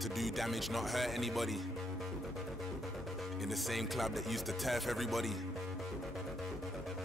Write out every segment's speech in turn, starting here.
to do damage, not hurt anybody. In the same club that used to turf everybody.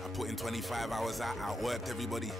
I put in 25 hours out, outworked everybody.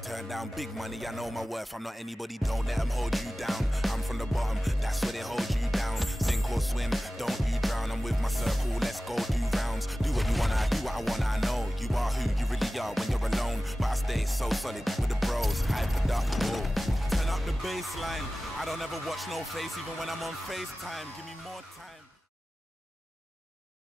Turn down big money, I know my worth. I'm not anybody, don't let them hold you down. I'm from the bottom, that's where they hold you down. Sink or swim, don't you drown. I'm with my circle, let's go do rounds. Do what you wanna, do what I wanna, I know. You are who you really are when you're alone. But I stay so solid with the bros, hyper up, whoa. The baseline. I don't ever watch no face, even when I'm on FaceTime. Give me more time.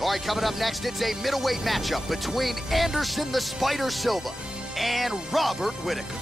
All right, coming up next, it's a middleweight matchup between Anderson the Spider Silva and Robert Whitaker.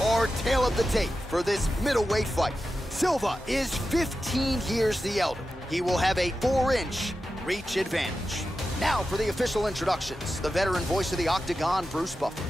Our tale of the tape for this middleweight fight. Silva is 15 years the elder. He will have a four-inch reach advantage. Now for the official introductions, the veteran voice of the Octagon, Bruce Buffer.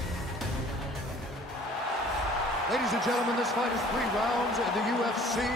Ladies and gentlemen, this fight is three rounds in the UFC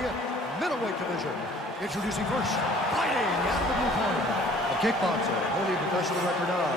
middleweight division. Introducing first, fighting out of the blue corner, a kickboxer holding a professional record of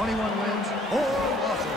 21 wins, 4 losses.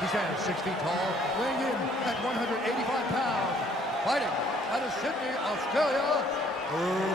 He stands 6 feet tall, weighing in at 185 pounds. Fighting out of Sydney, Australia,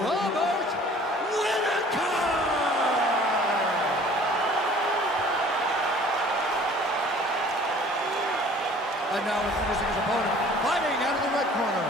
Robert Whitaker! And now introducing his opponent, fighting out of the red corner,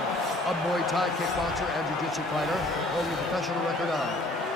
a Muay Thai kickboxer and jiu-jitsu fighter holding a professional record of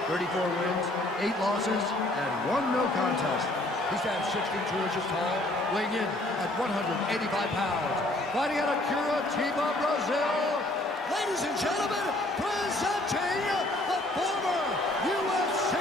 34 wins, 8 losses, and 1 no contest. He stands 6 feet 2 inches tall, weighing in at 185 pounds. Fighting out of Curitiba, Brazil, ladies and gentlemen, presenting the former UFC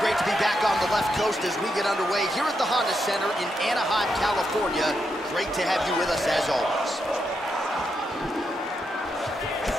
Great to be back on the left coast as we get underway here at the Honda Center in Anaheim, California. Great to have you with us as always.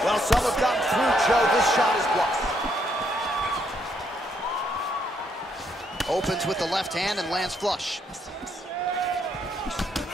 Well, some have gotten through, Joe. This shot is blocked. Opens with the left hand and lands flush.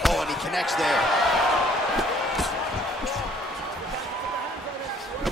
Oh, and he connects there.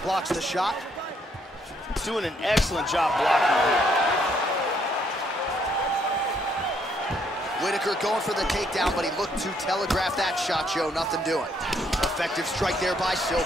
Blocks the shot. Doing an excellent job blocking here. Whitaker going for the takedown, but he looked to telegraph that shot, Joe. Nothing doing. Effective strike there by Silva.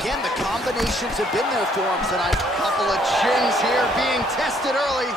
Again, the combinations have been there for him tonight. Couple of chins here being tested early.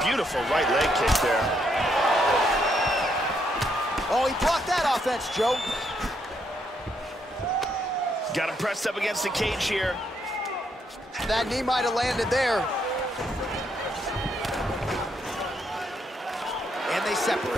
Beautiful right leg kick there. Oh, he blocked that offense, Joe. Got him pressed up against the cage here. That knee might have landed there. They separate.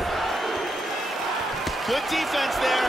Good defense there.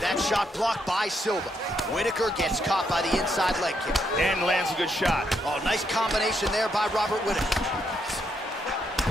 That shot blocked by Silva. Whitaker gets caught by the inside leg kick. And lands a good shot. Oh, nice combination there by Robert Whitaker.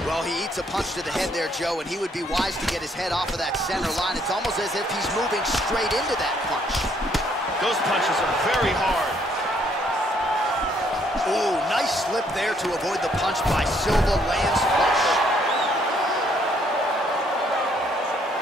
Well, he eats a punch to the head there, Joe, and he would be wise to get his head off of that center line. It's almost as if he's moving straight into that punch. Those punches are very hard. Ooh, nice slip there to avoid the punch by Silva. Lands flush.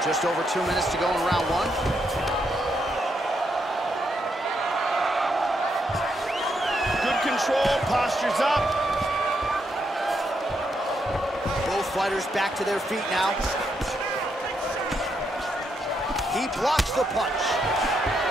Just over two minutes to go in round one. Good control, postures up. Both fighters back to their feet now. He blocks the punch.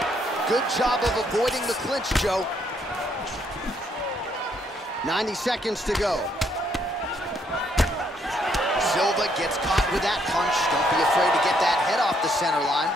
Good job of avoiding the clinch, Joe. 90 seconds to go. Silva gets caught with that punch. Don't be afraid to get that head off the center line.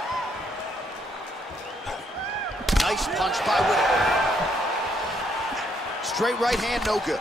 Nice punch by Whitaker. Straight right hand, no good.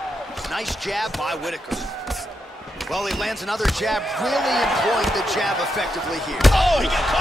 Nice jab by Whitaker. Well, he lands another jab, really employing the jab effectively here. Oh, he got caught.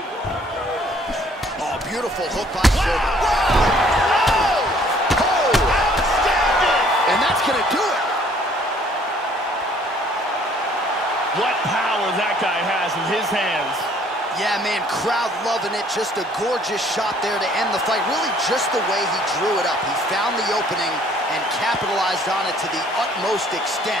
Just a gorgeous shot there to end the fight. Really just the way he drew it up. He found the opening and capitalized on it to the utmost extent.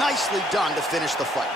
Nicely done to finish the fight.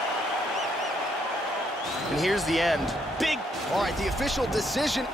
And here's the end. Big. All right, the official decision.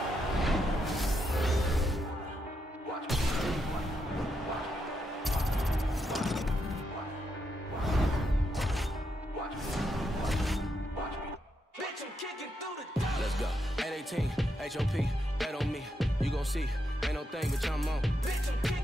Let's go. 818, HOP, bet on me. You gon' see, ain't no thing, but I'm on.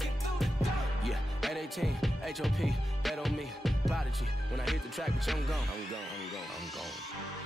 Yeah, 818, HOP, bet on me. Prodigy, when I hit the track, bitch, I'm gone. I'm gone, I'm gone, I'm gone.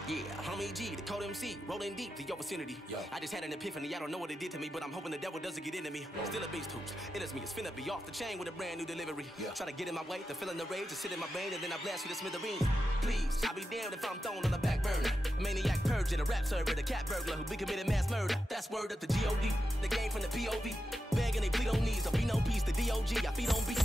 Yeah, homie G, the code MC, rolling deep to your vicinity. Yo. I just had an epiphany, I don't know what it did to me, but I'm hoping the devil doesn't get into me. Still a beast hoops, it is me, it's finna be off the chain with a brand new delivery. Yeah. Try to get in my way, the feeling the rage, just sit in my brain, and then I blast you to smithereens. Please, I'll be damned if I'm thrown on the back burner. Maniac purge in a rap server, the cat burglar who be committed mass murder. That's word up the G.O.D. The game from the POV. Begging they plead on knees, I'll be no peace, the D.O.G. I feed on beat.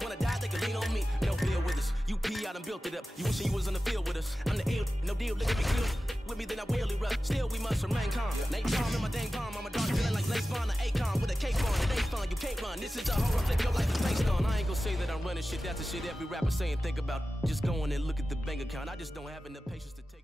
Wanna die, they can lean on me. No deal with us. You P, I done built it up. You wishing you was on the field with us. I'm the ill, no deal, look at me good. With me, then I will erupt. Still, we must remain calm. Nate Charm in my dang palm. I'm a dark feeling like Lace Vaughn Akon with a cape on. It ain't fun, you can't run. This is a horror flick your life is based on. I ain't gonna say that I'm running shit. That's the shit every rapper saying. Think about just going and look at the bank account. I just don't have enough patience to take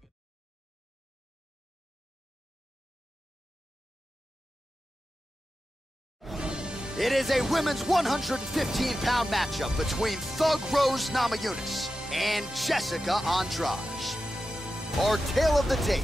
it. It is a women's 115-pound matchup between Thug Rose Namajunas and Jessica Andrade. Our tale of the tape.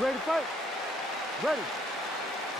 Ready to fight? Ready.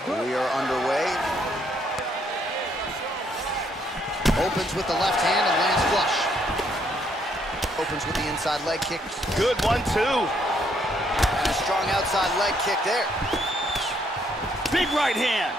We are underway. Opens with the left hand and lands flush. Opens with the inside leg kick. Good one, two. And a strong outside leg kick there. Big right hand.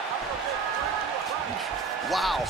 Wow.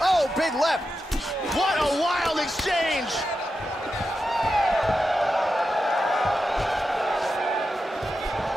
Oh, big left. What a wild exchange.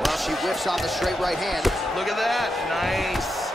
Well, she whiffs on the straight right hand. Look at that. Nice.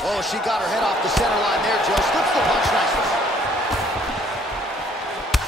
Oh, she got her head off the center line there, Joe. Slips the punch nicely.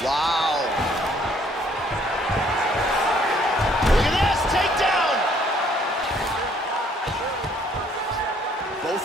Wow.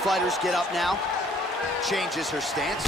Fighters get up now. Changes her stance.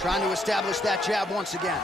Trying to establish that jab once again.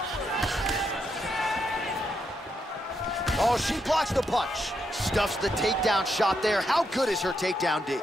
Oh, she blocks the punch. Stuffs the takedown shot there. How good is her takedown D?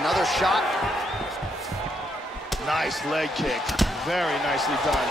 Another shot. Nice leg kick. Very nicely done.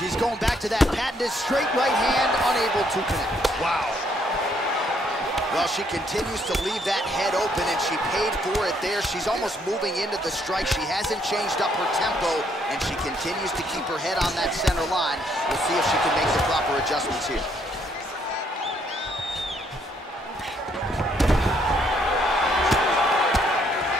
She's going back to that patented straight right hand, unable to connect. Wow. Well, she continues to leave that head open, and she paid for it there. She's almost moving into the strike. She hasn't changed up her tempo, and she continues to keep her head on that center line. We'll see if she can make the proper adjustments here.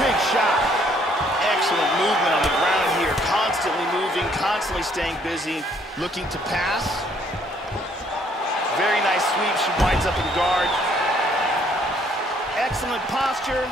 Big shot. Excellent movement on the ground here. Constantly moving, constantly staying busy, looking to pass. Very nice sweep. She winds up in guard. Excellent posture.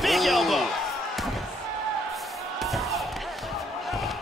Big Ooh. elbow.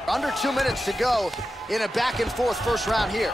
Under two minutes to go in a back and forth first round here.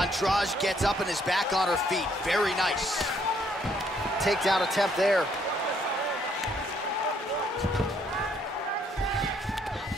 Andrade gets up and is back on her feet. Very nice. Takedown attempt there.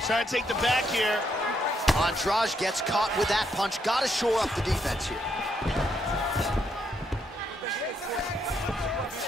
Trying to take the back here. Andrade gets caught with that punch. Got to shore up the defense here.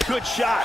Good shot.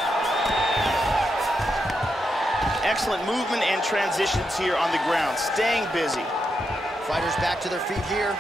Excellent movement and transitions here on the ground. Staying busy. Fighters back to their feet here.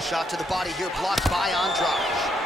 Shot to the body here, blocked by Andrade.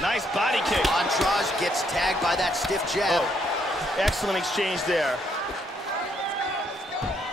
Nice body kick. Andrade gets tagged by that stiff jab. Oh, excellent exchange there.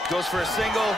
Goes for a single.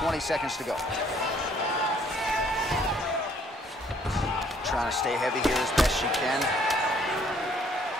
20 seconds to go. Trying to stay heavy here as best she can.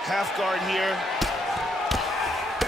Half guard here.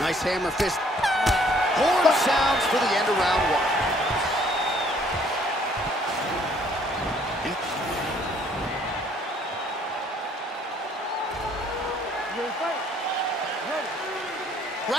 Nice hammer fist. Horn sounds for the end of round one.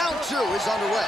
Round two is underway.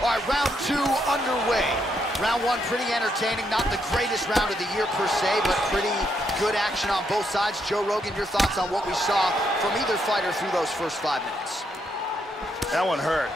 All right, round two underway. Round one, pretty entertaining. Not the greatest round of the year per se, but pretty good action on both sides. Joe Rogan, your thoughts on what we saw from either fighter through those first five minutes? That one hurt.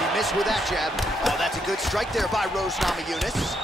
She missed with that jab. Oh, that's a good strike there by Rose Namajunas.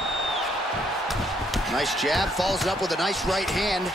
Nice jab, follows it up with a nice right hand.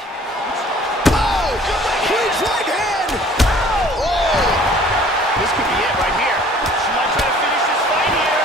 Oh, huge right hand! This could be it right here. She might try to finish this fight here.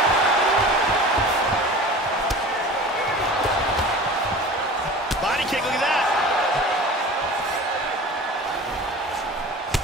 Body kick, look at that.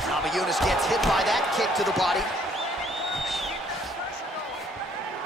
Namajunas gets hit by that kick to the body.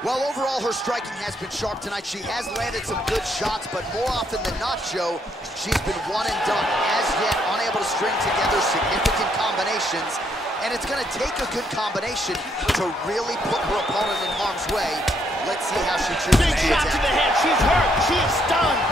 Well, overall, her striking has been sharp tonight. She has landed some good shots, but more often than not, Joe, she's been one and done. As yet, unable to string together significant combinations. And it's going to take a good combination to really put her opponent in harm's way. Let's see how she chooses Big to shot to the head. She's hurt. She is stunned.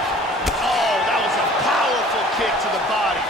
Oh, that was a powerful kick to the body.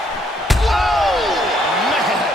Oh, man.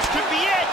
This could be it.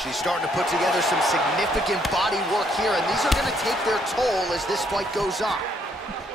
She's starting to put together some significant body work here, and these are going to take their toll as this fight goes on.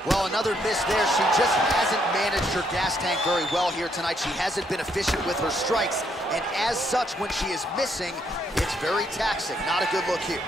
Well, another miss there. She just hasn't managed her gas tank very well here tonight. She hasn't been efficient with her strikes, and as such, when she is missing, it's very taxing. Not a good look here.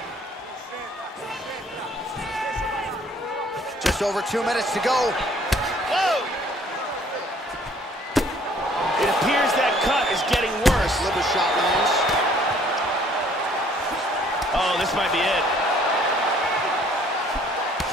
Just over two minutes to go. Whoa. It appears that cut is getting worse. Liver shot lands. Oh, this might be it.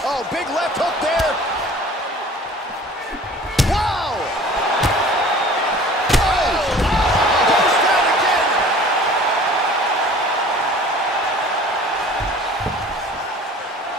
Oh, big left hook there. Wow! Oh! oh, oh Goes down again.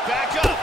Back up.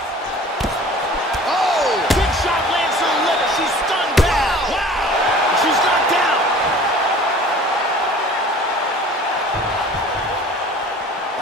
Oh! Big shot lands to the liver. She's stunned down. Wow. She's knocked down.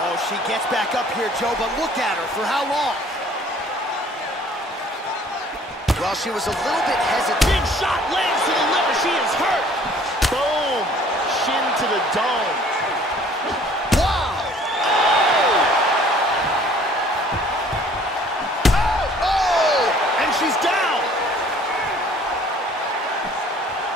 Oh, she gets back up here, Joe, but look at her. For how long? Well, she was a little bit hesitant. Big shot lands to the liver. She is hurt. Boom. Shin to the dome.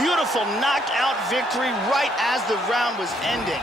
Beautiful knockout victory right as the round was ending.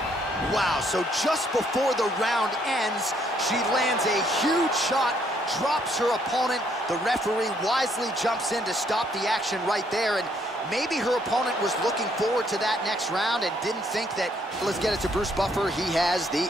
Wow, so just before the round ends, she lands a huge shot, drops her opponent. The referee wisely jumps in to stop the action right there, and maybe her opponent was looking forward to that next round and didn't think that, let's get it to Bruce Buffer, he has the